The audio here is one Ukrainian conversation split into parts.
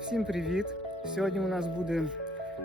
Всім привіт! Сьогодні у нас буде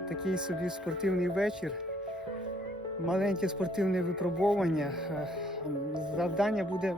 такий собі спортивний вечір. Маленьке спортивне випробовування. Е, Завдання буде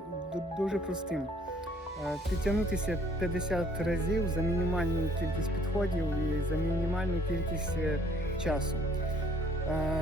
дуже простим. Е, Підтягнутися 50 разів за мінімальну кількість підходів і за мінімальну кількість е, часу.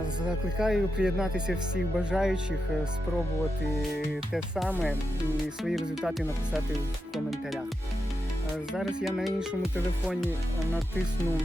Закликаю приєднатися всіх бажаючих, спробувати те саме і свої результати написати в коментарях. Е, Зараз я на іншому телефоні натисну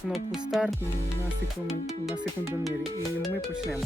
кнопку старт на, секунду, на секундомірі і ми почнемо.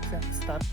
Все, старт.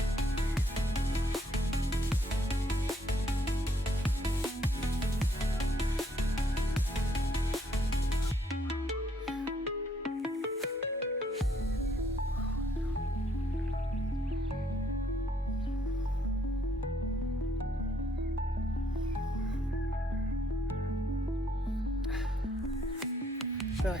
Так.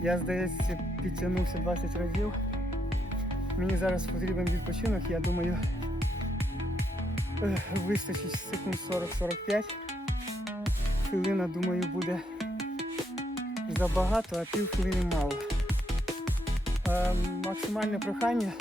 Я, здається, підтягнувся 20 разів. Мені зараз потрібен відпочинок, я думаю, вистачить секунд 40-45. Хвилина, думаю, буде забагато, а пів хвилини мало. Е, максимальне прохання,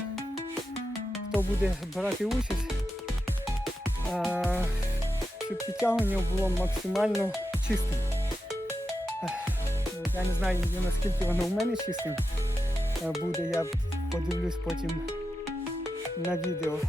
хто буде брати участь, е, щоб підтягування було максимально чистим. Я не знаю наскільки воно в мене чистим е, буде, я подивлюсь потім на відео.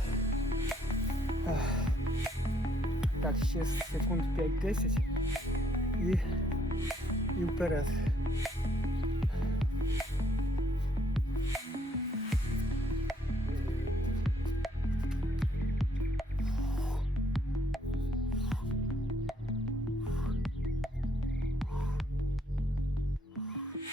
Так, ще секунд 5-10 і, і вперед.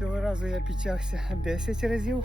Цього разу я підтягся 10 разів.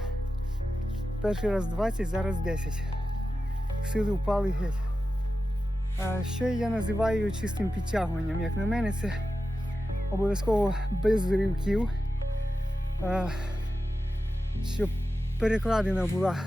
Перший раз 20, зараз 10. Сили впали геть. Що я називаю чистим підтягуванням? Як на мене, це обов'язково без ривків. А, щоб перекладина була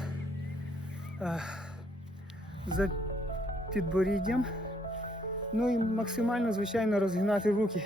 за підборіддям. Ну і максимально, звичайно, розгинати руки.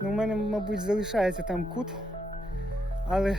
Ну, у мене, мабуть, залишається там кут, але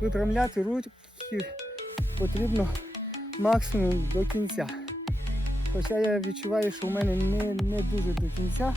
випрямляти руки потрібно максимум до кінця. Хоча я відчуваю, що в мене не, не дуже до кінця,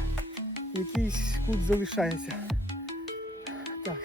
якийсь кут залишається. Так.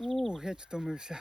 У, геть втомився.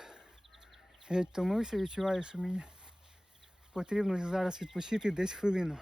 Геть втомився, відчуваю, що мені потрібно зараз відпочити десь хвилину.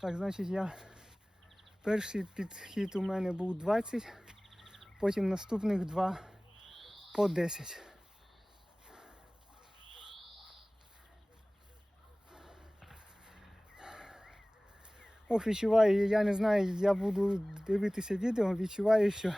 Так, значить я перший підхід у мене був 20, потім наступних два по 10. Ох, відчуваю, я не знаю, я буду дивитися відео, відчуваю, що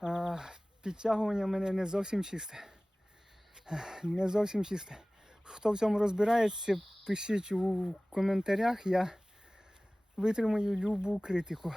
а, підтягування в мене не зовсім чисте. Не зовсім чисте. Хто в цьому розбирається, пишіть у коментарях, я витримаю любу критику.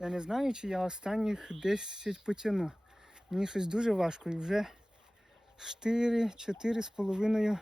Я не знаю, чи я останніх 10 потягну. Мені щось дуже важко і вже 4-4 з половиною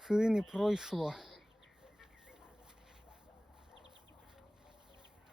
хвилини пройшло.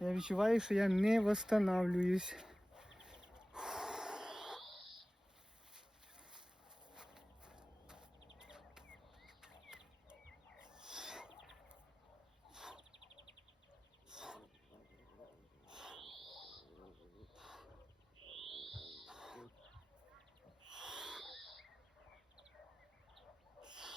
Я відчуваю, що я не восстанавливаюсь.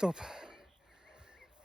Стоп.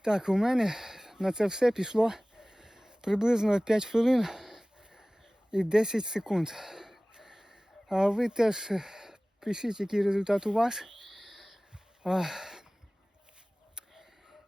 Так, у мене на це все пішло приблизно 5 хвилин і 10 секунд. А ви теж пишіть, який результат у вас. А,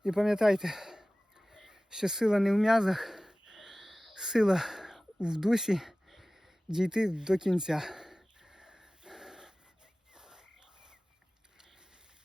і пам'ятайте, що сила не в м'язах, сила в дусі дійти до кінця.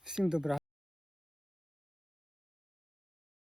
Всім добра.